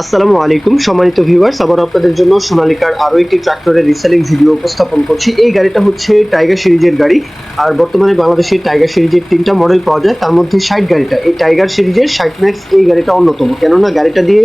আসসালামু আলাইকুম। সম্মানিত ভিউয়ার্স আবার আপনাদের জন্য সোনালিকার আরও একটি ট্রাক্টরের রিসেলিং ভিডিও উপস্থাপন করছি। এই গাড়িটা হচ্ছে টাইগার সিরিজের গাড়ি। আর বর্তমানে বাংলাদেশের টাইগার সিরিজের তিনটা মডেল পাওয়া যায়। তার মধ্যে ষাট গাড়িটা। এই টাইগার সিরিজের ষাট ম্যাক্স এই গাড়িটা অন্যতম। কেননা গাড়িটা দিয়ে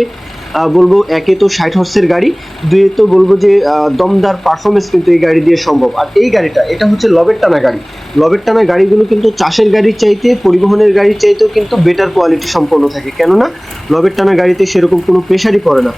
বলব একে তো ষাট হর্সের গাড়ি, দুয়ে তো বলব যে দমদার পারফরমেন্স কিন্তু এই গাড়ি দিয়ে সম্ভব। আর এই গাড়িটা, এটা হচ্ছে লবের টানা গাড়ি। লবের টানা গাড়িগুলো কিন্তু চাষের গাড়ির চাইতে, পরিবহনের গাড়ির চাইতেও কিন্তু বেটার কোয়ালিটি সম্পন্ন থাকে। কেননা, লবের টানা গাড়িতে সেরকম কোনো প্রেশারই পড়ে না।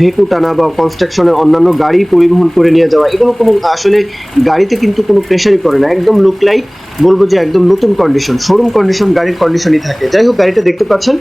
ভেকু টানা বা কনস্ট্রাকশনের অন্যান্য গাড়ি পরিবহন করে নিয়ে যাওয়া, এগুলো কোনো, আসলে গাড়িতে কিন্তু কোনো প্রেশারই করে না। একদম লুক লাইক বলব যে একদম নতুন কন্ডিশন শোরুম কন্ডিশন গাড়ির কন্ডিশনই থাকে। যাই হোক, গাড়িটা দেখতে পাচ্ছেন,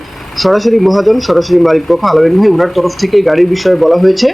সরাসরি মহাজন, সরাসরি মালিক পক্ষ, আলমিন ভাই ওনার তরফ থেকে গাড়ির বিষয়ে বলা হয়েছে।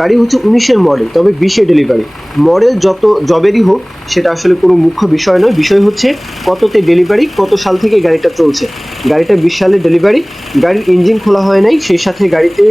গাড়ি হচ্ছে উনিশের মডেল তবে বিশে ডেলিভারি মডেল যত জবেরই হোক, সেটা আসলে কোনো মুখ্য বিষয় নয়। বিষয় হচ্ছে কততে ডেলিভারি কত সাল থেকে গাড়িটা চলছে। গাড়িটা বিশ সালে ডেলিভারি গাড়ির ইঞ্জিন খোলা হয় নাই, সেই সাথে গাড়িতে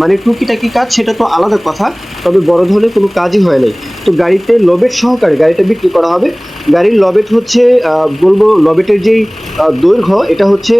মানে টুকিটাকি কাজ, সেটা তো আলাদা কথা, তবে বড় ধরনের কোনো কাজই হয় নাই। তো গাড়িতে লবেট সহকারে গাড়িটা বিক্রি করা হবে। গাড়ির লবেট হচ্ছে বলব লবেটের যেই দৈর্ঘ্য, এটা হচ্ছে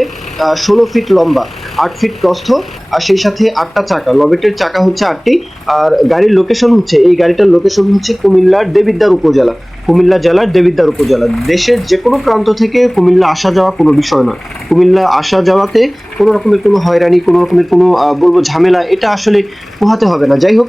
ষোলো ফিট লম্বা, আট ফিট প্রস্থ। আর সেই সাথে আটটা চাকা। লবেটের চাকা হচ্ছে আটটি, আর গাড়ির লোকেশন হচ্ছে, এই গাড়িটার লোকেশন হচ্ছে কুমিল্লার দেবিদ্বার উপজেলা। কুমিল্লা জেলার দেবিদ্বার উপজেলা। দেশের যে কোনো প্রান্ত থেকে কুমিল্লা আসা যাওয়া কোনো বিষয় না কুমিল্লা আসা যাওয়াতে কোনো রকমের কোনো হয়রানি, কোনো রকমের কোনো বলব ঝামেলা, এটা আসলে পোহাতে হবে না। যাই হোক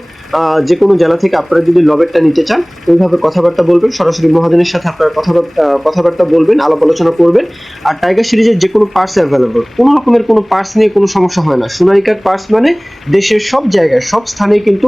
যে কোনো জেলা থেকে আপনারা যদি লবেটটা নিতে চান, ওইভাবে কথাবার্তা বলবেন, সরাসরি মহাজনের সাথে আপনারা কথাবার্তা কথাবার্তা বলবেন, আলাপ আলোচনা করবেন। আর টাইগার সিরিজের যে কোনো পার্টস অ্যাভেলেবল কোনো রকমের কোনো পার্টস নিয়ে কোনো সমস্যা হয় না। সোনালিকার পার্টস মানে দেশের সব জায়গায়, সব স্থানে কিন্তু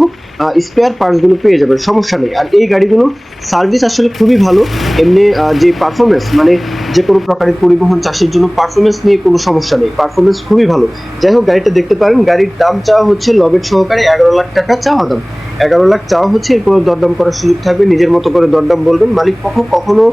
স্পেয়ার পার্টসগুলো পেয়ে যাবেন, সমস্যা নেই। আর এই গাড়িগুলো সার্ভিস আসলে খুবই ভালো। এমনি যে পারফরমেন্স মানে যে কোনো প্রকারের পরিবহন চাষের জন্য পারফরমেন্স নিয়ে কোনো সমস্যা নেই। পারফরমেন্স খুবই ভালো। যাই হোক, গাড়িটা দেখতে পারেন। গাড়ির দাম চাওয়া হচ্ছে লবেট সহকারে এগারো লাখ টাকা চাওয়া দাম। এগারো লাখ চাওয়া হচ্ছে এরপরে দরদাম করার সুযোগ থাকবে। নিজের মতো করে দরদাম বলবেন। মালিক পক্ষ কখনো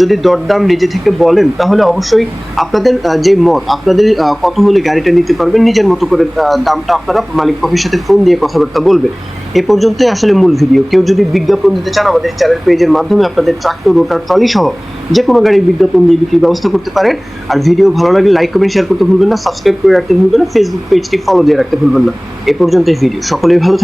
যদি দরদাম নিজে থেকে বলেন, তাহলে অবশ্যই আপনাদের যে মত, আপনাদের কত হলে গাড়িটা নিতে পারবেন, নিজের মতো করে দামটা আপনারা মালিক পক্ষের সাথে ফোন দিয়ে কথাবার্তা বলবেন। এ পর্যন্তই আসলে মূল ভিডিও। কেউ যদি বিজ্ঞাপন দিতে চান, আমাদের চ্যানেল পেজের মাধ্যমে আপনাদের ট্রাক্টর রোটার ট্রলি সহ যে কোনো গাড়ির বিজ্ঞাপন দিয়ে বিক্রির ব্যবস্থা করতে পারেন। আর ভিডিও ভালো লাগলে লাইক কমেন্ট শেয়ার করতে ভুলবেন না সাবস্ক্রাইব করে রাখতে ভুলবেন না ফেসবুক পেজটি ফলো দিয়ে রাখতে ভুলবেন না। এ পর্যন্তই ভিডিও সকলেই ভালো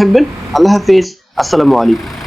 থাকবেন। আল্লাহ হাফেজ। আসসালামু আলাইকুম।